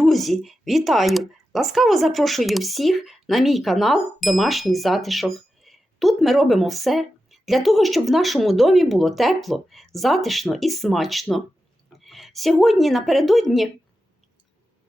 Друзі, вітаю! Ласкаво запрошую всіх на мій канал Домашній затишок. Тут ми робимо все для того, щоб в нашому домі було тепло, затишно і смачно. Сьогодні, напередодні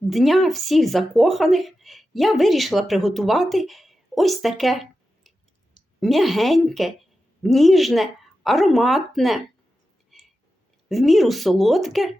Дня всіх закоханих, я вирішила приготувати ось таке м'ягеньке, ніжне, ароматне, в міру солодке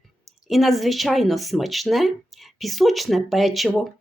і надзвичайно смачне пісочне печиво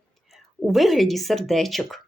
у вигляді сердечок.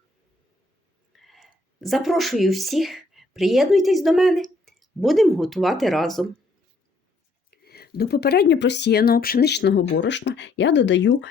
Запрошую всіх, приєднуйтесь до мене, будемо готувати разом. До попередньо просіяного пшеничного борошна я додаю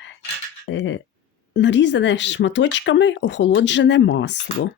е, нарізане шматочками охолоджене масло,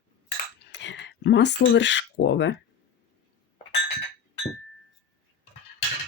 масло вершкове.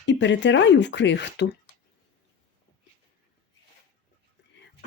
І перетираю в крихту.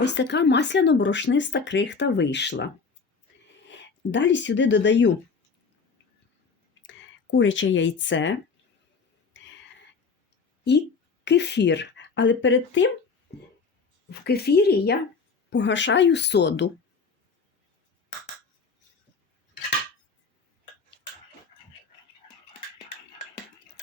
Ось така масляно-борошниста крихта вийшла. Далі сюди додаю куряче яйце і кефір. Але перед тим в кефірі я погашаю соду.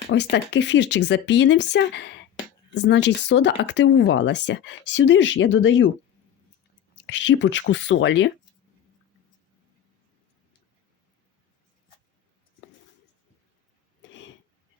Ось так кефірчик запінився, значить, сода активувалася. Сюди ж я додаю щіпочку солі.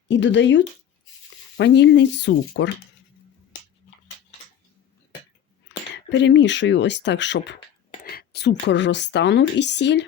І додаю ванільний цукор. Перемішую ось так, щоб цукор розтанув і сіль.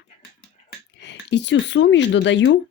І цю суміш додаю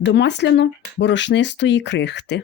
до масляно-борошнистої крихти.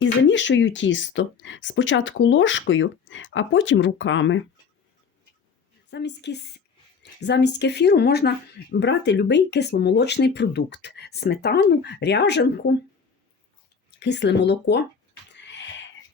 І замішую тісто спочатку ложкою, а потім руками. Замість, кис... Замість кефіру можна брати будь-який кисломолочний продукт: сметану, ряженку, кисле молоко.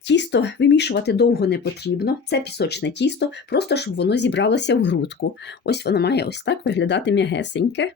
Тісто вимішувати довго не потрібно. Це пісочне тісто, просто щоб воно зібралося в грудку. Ось воно має ось так виглядати м'ягесеньке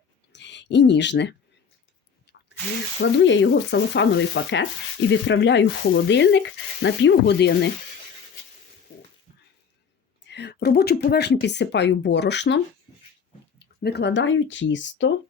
і ніжне. Кладу я його в целофановий пакет і відправляю в холодильник на півгодини. Робочу поверхню підсипаю борошном, викладаю тісто,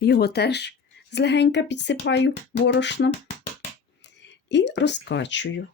його теж злегенька підсипаю борошном і розкачую.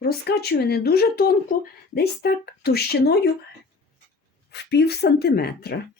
Розкачую не дуже тонко, десь так товщиною в пів сантиметра.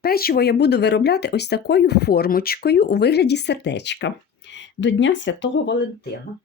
Печиво я буду виробляти ось такою формочкою у вигляді сердечка до Дня Святого Валентина.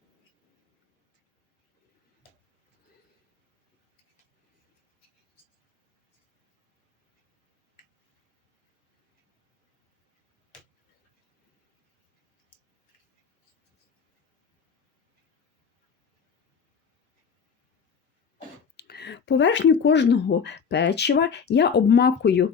Поверхню кожного печива я обмакую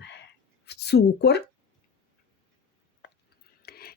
в цукор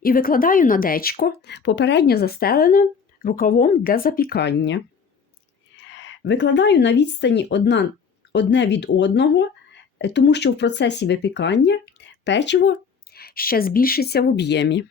і викладаю на дечко, попередньо застелене рукавом для запікання. Викладаю на відстані одна, одне від одного, тому що в процесі випікання печиво ще збільшиться в об'ємі.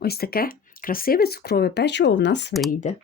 Ось таке красиве цукрове печиво в нас вийде.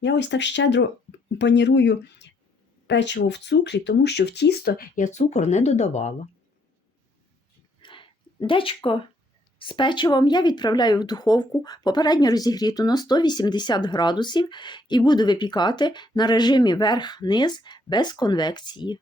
Я ось так щедро панірую печиво в цукрі, тому що в тісто я цукор не додавала. Дечко з печивом я відправляю в духовку попередньо розігріту на 180 градусів і буду випікати на режимі верх-низ без конвекції.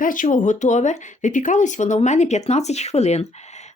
Печиво готове, випікалось воно в мене 15 хвилин.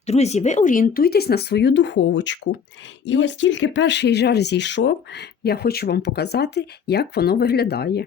Друзі, ви орієнтуйтесь на свою духовочку. І ось тільки перший жар зійшов, я хочу вам показати, як воно виглядає.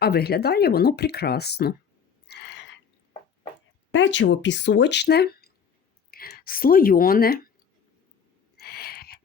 А виглядає воно прекрасно. Печиво пісочне, слойоне,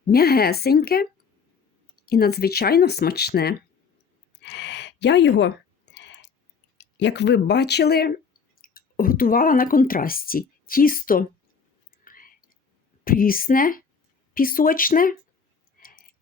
м'ягесеньке і надзвичайно смачне. Я його, як ви бачили, готувала на контрасті. Тісто прісне, пісочне,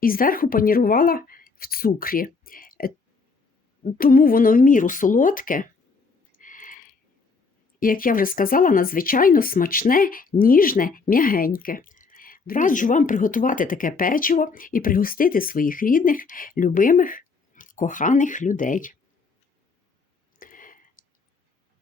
і зверху панірувала в цукрі. Тому воно в міру солодке, як я вже сказала, надзвичайно смачне, ніжне, м'ягеньке. Раджу вам приготувати таке печиво і пригостити своїх рідних, любимих, коханих людей.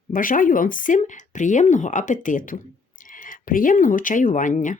Бажаю вам всім приємного апетиту, приємного чаювання.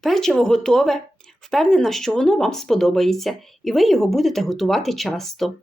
Печиво готове. Впевнена, що воно вам сподобається, і ви його будете готувати часто.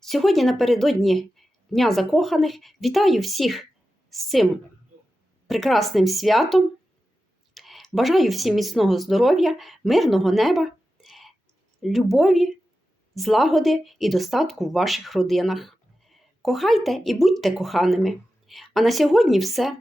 Сьогодні напередодні Дня закоханих вітаю всіх з цим прекрасним святом. Бажаю всім міцного здоров'я, мирного неба, любові, злагоди і достатку в ваших родинах. Кохайте і будьте коханими. А на сьогодні все.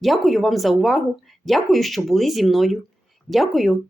Дякую вам за увагу. Дякую, що були зі мною. Дякую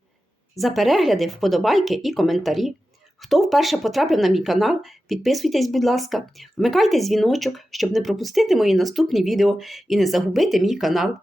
за перегляди, вподобайки і коментарі. Хто вперше потрапив на мій канал, підписуйтесь, будь ласка, вмикайте дзвіночок, щоб не пропустити мої наступні відео і не загубити мій канал.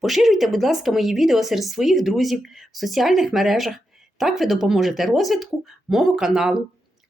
Поширюйте, будь ласка, мої відео серед своїх друзів в соціальних мережах. Так ви допоможете розвитку мого каналу.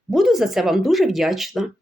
Буду за це вам дуже вдячна.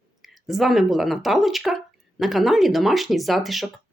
З вами була Наталочка на каналі Домашній Затишок.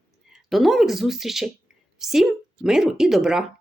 До нових зустрічей! Всім миру і добра!